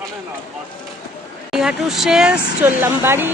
হাঁটাহাঁটু শেষ চললাম বাড়ি।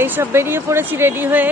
এইসব বেরিয়ে পড়েছি রেডি হয়ে।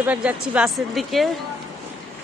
এবার যাচ্ছি বাসের দিকে।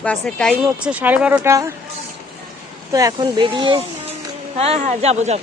বাসের টাইম হচ্ছে সাড়ে বারোটা। তো এখন বেরিয়ে হ্যাঁ হ্যাঁ যাব যাব।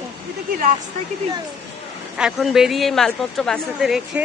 এখন বেরিয়ে মালপত্র বাসাতে রেখে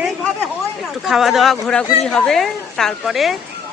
একটু খাওয়া দাওয়া ঘোরাঘুরি হবে। তারপরে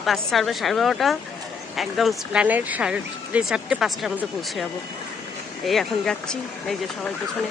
বাস ছাড়বে সাড়ে বারোটা। একদম প্ল্যানের সাড়ে চারটে পাঁচটার মধ্যে পৌঁছে যাব। এই এখন যাচ্ছি, এই যে সবাই পেছনে।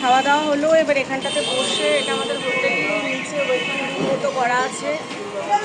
খাওয়া দাওয়া হলো, এবার এখানটাতে বসে, এটা আমাদের হোটেলের নিচে মতো করা আছে।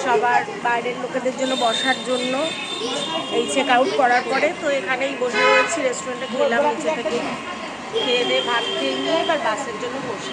সবার বাইরের লোকেদের জন্য বসার জন্য। এই চেক আউট করার পরে তো এখানেই বসে রয়েছি রেস্টুরেন্টে খেলাম, নিচে থেকে খেয়ে দিয়ে ভাত খেয়ে নিয়ে এবার বাসের জন্য বসে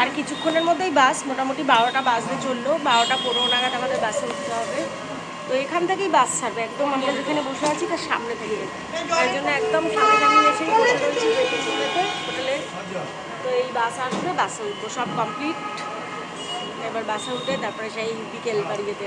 আর কিছুক্ষণের মধ্যেই বাস, মোটামুটি বারোটা বাজতে চলল, বারোটা পনেরো নাগাদ আমাদের বাসে উঠতে হবে। তো এখান থেকেই বাস ছাড়বে, একদম আমরা যেখানে বসে আছি তার সামনে থেকে তাই জন্য একদম সামনাসামনি এসেই বসে রয়েছি হোটেলে তো এই বাস আসবে, বাসে উঠবো, সব কমপ্লিট এবার বাসে উঠে তারপরে সেই বিকেল বাড়ি যেতে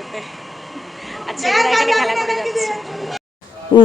আচ্ছা এখানে খেলা করে যাচ্ছে।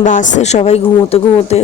বাসে সবাই ঘুমোতে ঘুমোতে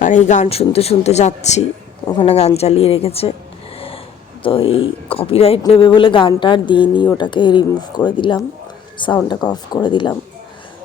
আর এই গান শুনতে শুনতে যাচ্ছি। ওখানে গান চালিয়ে রেখেছে। তো এই কপিরাইট নেবে বলে গানটা আর দিইনি, ওটাকে রিমুভ করে দিলাম সাউন্ডটাকে অফ করে দিলাম।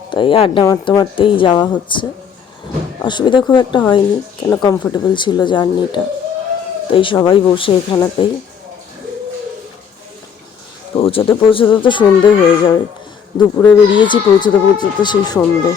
তো এই আড্ডা মারতে মারতেই যাওয়া হচ্ছে। অসুবিধা খুব একটা হয়নি, কেন কমফোর্টেবল ছিল জার্নিটা। তো এই সবাই বসে এখানেতেই। পৌঁছতে পৌঁছতে তো সন্ধে হয়ে যাবে। দুপুরে বেরিয়েছি, পৌঁছতে পৌঁছতে সেই সন্ধে।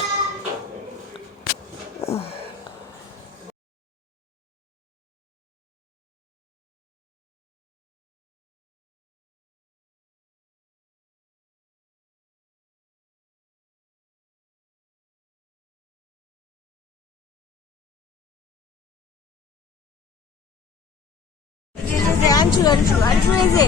আনছু আনছু আনছু এই যে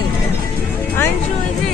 আনছু এই যে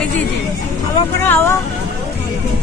এই যে যে, হাওয়া করে, হাওয়া।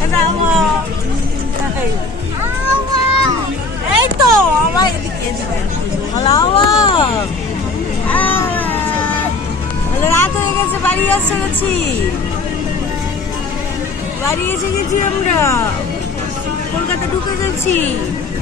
এটা হাওয়া। এই। তো, হাওয়া এদিকে হাওয়া। হ্যালো রাত হয়ে গেছে, বাড়ি এসে গেছি বাড়ি এসে গেছি আমরা। কলকাতা ঢুকে যাচ্ছি।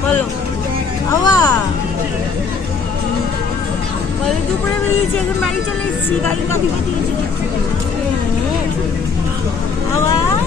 বলো বলো দুপুরে বেরিয়েছি এখন বাড়ি চলে এসেছি কফি খেতে গেছি। আবার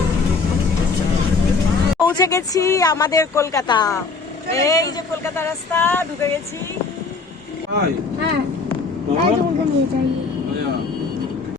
পৌঁছে গেছি আমাদের কলকাতা। এই যে কলকাতা রাস্তা ঢুকে গেছি. হ্যাঁ।